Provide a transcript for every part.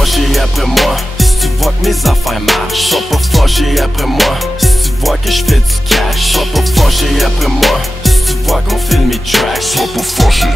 fâché après moi. Si tu vois que mes affaires marchent Sois pas fâché après moi. Si tu vois que je fais du cash Sois pas fâché après moi. Si tu vois qu'on filme mes tracks Sois pas fâché,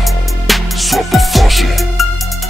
sois pas fâché,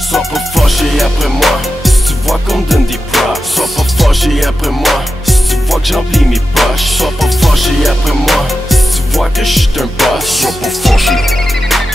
Sois pas fâché après moi. Si tu vois qu'on me donne des props Sois pas fâché après moi. Si tu vois que j'emplis mes poches Sois pas fâché après moi. Si tu vois que je suis un boss sois pas fâché,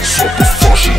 sois pas fâché,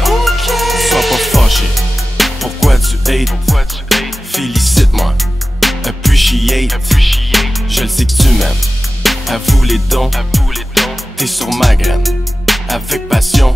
Sois pas fâché tu hates Félicite-moi. Appreciate. Je le sais que tu m'aimes. Avoue les dons. T'es sur ma graine. Avec passion.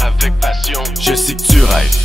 Je sais que tu rêves.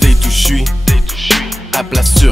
T'es j'suis À place tu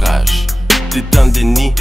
T'es dans le déni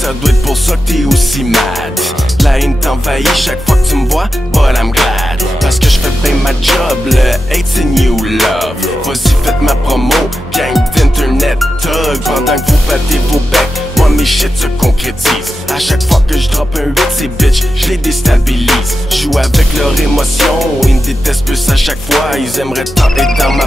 ça doit être pour ça que t'es aussi mad. La haine t'envahit chaque fois que tu me vois, but I'm glad. Parce que je fais bien ma job, le hate c'est new love. Vas-y faites ma promo, gang d'internet thug. Pendant que vous battez vos becs, moi mes shit se concrétisent. À chaque fois que je drop un 8 ces bitches, je les déstabilise. Joue avec leur émotion, ils me détestent plus à chaque fois Ils aimeraient tant être dans ma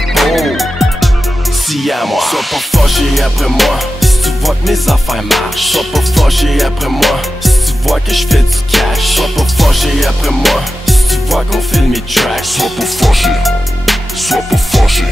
peau. Si à moi. Sois pas fâché après moi vois que mes affaires marchent. Sois pas fâché après moi Si tu vois que je fais du cash. Sois pas fâché après moi Si tu vois qu'on filme mes tracks. Sois pas fâché, sois pas fâché,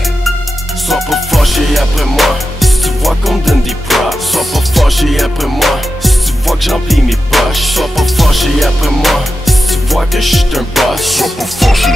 Sois pas fâché après moi Si tu vois qu'on me donne des props. Sois pas fâché après moi Si tu vois que j'emplis mes poches. Sois pas fâché après moi Si tu vois que je suis un boss. Sois pas fâché,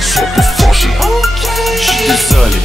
sois pas fâché, J'suis désolé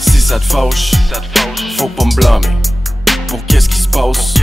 Si ça te fâche. Faut pas me blâmer passe.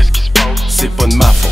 C'est pas de ma faute.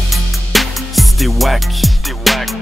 Si t'es wack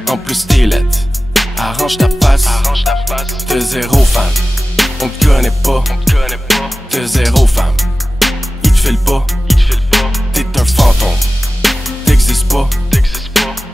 En plus t'es laide Arrange ta face. T'es zéro fan. On te connaît pas. T'es zéro femme Il te file pas. T'es un fantôme. T'existes pas.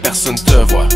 Personne te voit.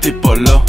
T'es pas là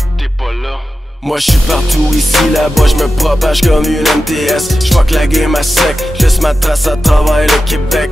moi je suis partout ici, là-bas, je me propage comme une MTS Je vois que la game a sec, laisse ma trace à travers le Québec.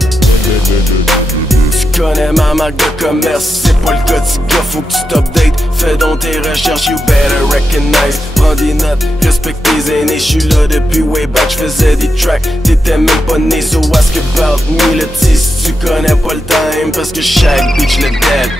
Tu connais ma marque de commerce, c'est pas le quotidien, faut que tu t'updates. Fais donc tes recherches, you better recognize. Prends des notes, respecte tes aînés, je suis là depuis way back, je faisais des tracks. T'étais même pas né, so ask about me le petit Si tu connais pas le time, parce que chaque bitch le dead.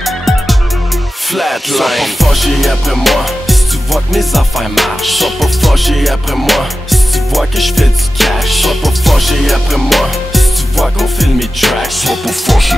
Flatline. Sois pas fâché après moi tu vois que mes affaires marchent. Sois pas fâché après moi Si tu vois que je fais du cash. Sois pas fâché après moi Si tu vois qu'on filme mes tracks. Sois pas fâché,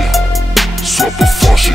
sois pas fâché,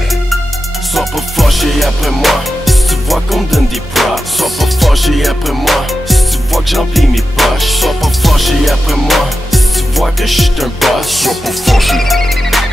Sois pas fâché après moi Si tu vois qu'on me donne des props. Sois pas fâché après moi Si tu vois que j'emplis mes poches. Sois pas fâché après moi Si tu vois que je suis un boss. Sois pas fâché,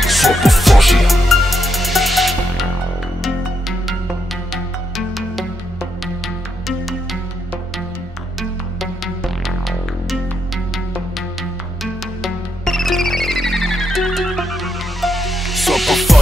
sois pas fâché,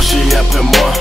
Fâché après moi.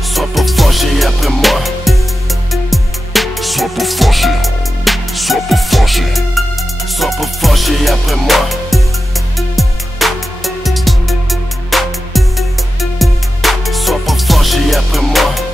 Sois pas fâché après moi. Sois pas fâché, sois pas fâché, Sois pas fâché après moi. Sois pas fâché après moi